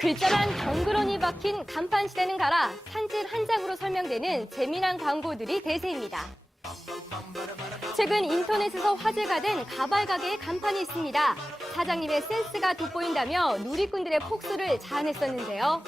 글자만 덩그러니 박힌 간판 시대는 가라 산질 한 장으로 설명되는 재미난 광고들이 대세입니다. 최근 인터넷에서 화제가 된 가발 가게의 간판이 있습니다. 사장님의 센스가 돋보인다며 누리꾼들의 폭소를 자아냈었는데요.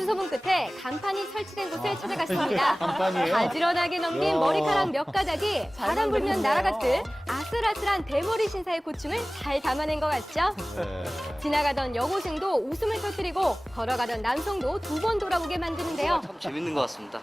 수소문 끝에 간판이 설치된 곳을 찾아갔습니다. 간판이에요? 가지런하게 넘긴 야. 머리카락 몇 가닥이 바람 불면. 날아갔듯 아슬아슬한 대머리 신사의 고충을 잘 담아낸 것 같죠? 네. 지나가던 여고생도 웃음을 터뜨리고 걸어가던 남성도 두 번 돌아보게 만드는데요. 참 재밌는 것 같습니다.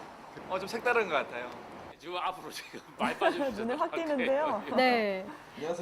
어, 좀 색다른 것 같아요. 지금 앞으로 지금 많이 빠져주셔서 눈에 확 띄는데요. 네.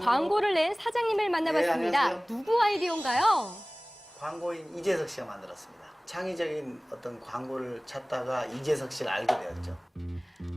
광고를 낸 사장님을 만나봤습니다. 네, 안녕하세요. 누구 아이디어인가요? 광고인 이재석 씨가 만들었습니다. 창의적인 어떤 광고를 찾다가 이재석 씨를 알게 되었죠.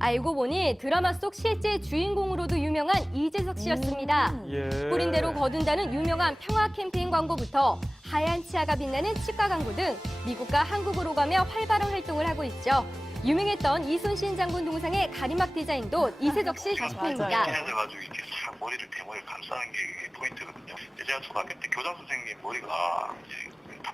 알고 보니 드라마 속 실제 주인공으로도 유명한 이재석 씨였습니다. 예. 뿌린 대로 거둔다는 유명한 평화 캠페인 광고부터 하얀 치아가 빛나는 치과 광고 등 미국과 한국으로 가며 활발한 활동을 하고 있죠. 유명했던 이순신 장군 동상의 가리막 디자인도 이세적 씨 작품입니다. 맞아요. 해가지고 이렇게 싹 머리를 대머리 감싸는 게 이게 포인트거든요. 근데 제가 초등학교 때 교장 선생님 머리가 이제 다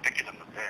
뺏겨졌는데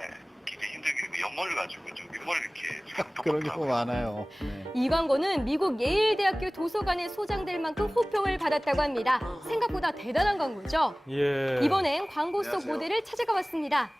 굉장히 힘들게 그 옆머리를 가지고 좀 윗머리를 이렇게 그런 경우 많아요. 네. 이 광고는 미국 예일대학교 도서관에 소장될 만큼 호평을 받았다고 합니다. 생각보다 대단한 광고죠. 예. 이번엔 광고 속 안녕하세요. 모델을 찾아가 봤습니다.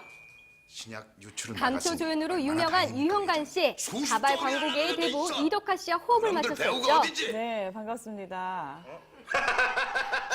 신약 유출은 감초 막았으니 조연으로 얼마나 유명한 다행입니까? 유형간 씨, 가발 광고계의 대부 이덕화 씨와 호흡을 맞췄었죠. 네, 반갑습니다.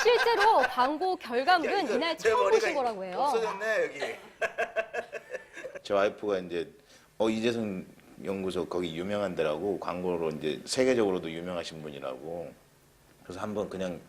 실제로 광고 결과물은 이날 처음 보신 거라고 해요. 없어졌네 여기. 제 와이프가 이제 어 이재성 연구소 거기 유명한 데라고 광고로 이제 세계적으로도 유명하신 분이라고 그래서 한번 그냥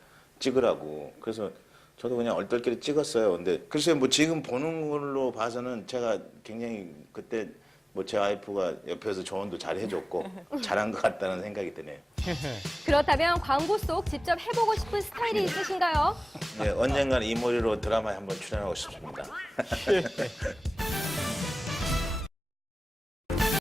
찍으라고 그래서 저도 그냥 얼떨결에 찍었어요. 근데 글쎄요 뭐 지금 보는 걸로 봐서는 제가 굉장히 그때 뭐 제 와이프가 옆에서 조언도 잘 해줬고 잘한 것 같다는 생각이 드네요. 그렇다면 광고 속 직접 해보고 싶은 스타일이 있으신가요? 네, 언젠가는 이 머리로 드라마에 한번 출연하고 싶습니다.